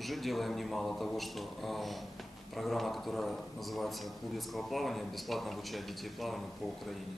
уже делаем немало того, что э, программа, которая называется «Клуб детского плавания», бесплатно обучает детей плаванию по Украине.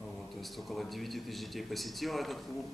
Вот, то есть около 9 тысяч детей посетило этот клуб.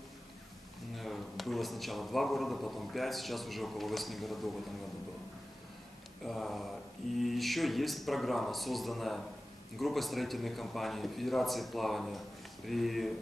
Э, Было сначала два города, потом пять, сейчас уже около восьми городов в этом году было. Э, И еще есть программа, созданная группой строительных компаний, Федерацией плавания, при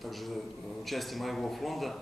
также э, участии моего фонда,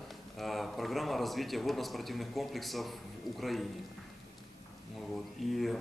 программа развития водно-спортивных комплексов в Украине. Ну вот. И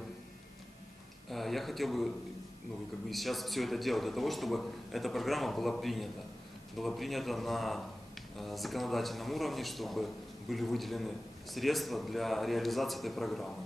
э, я хотел бы ну, как бы сейчас все это делать для того, чтобы эта программа была принята. Была принята на э, законодательном уровне, чтобы были выделены средства для реализации этой программы.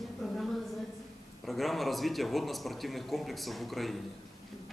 Як програма називається? Программа развития водно-спортивных комплексов в Украине.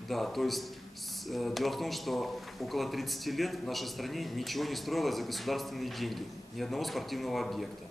Да, то есть э, дело в том, что около 30 лет в нашей стране ничего не строилось за государственные деньги, ни одного спортивного объекта.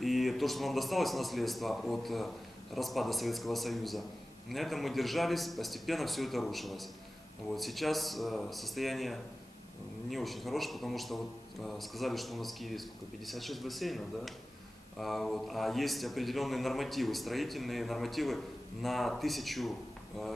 И то, что нам досталось в наследство от э, распада Советского Союза, на этом мы держались, постепенно все это рушилось. Вот, сейчас э, состояние не очень хорошее, потому что вот, сказали, что у нас в Киеве сколько, 56 бассейнов, да? А, вот, а есть определенные нормативы, строительные нормативы на тысячу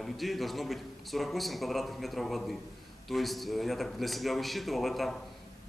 людей должно быть 48 квадратных метров воды. То есть, э, я так для себя высчитывал, это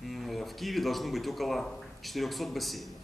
в Киеве должно быть около 400 бассейнов.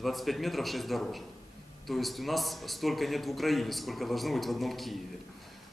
25 метров 6 дорожек. То есть у нас столько нет в Украине, сколько должно быть в одном Киеве.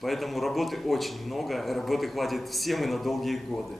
Поэтому работы очень много, работы хватит всем и на долгие годы.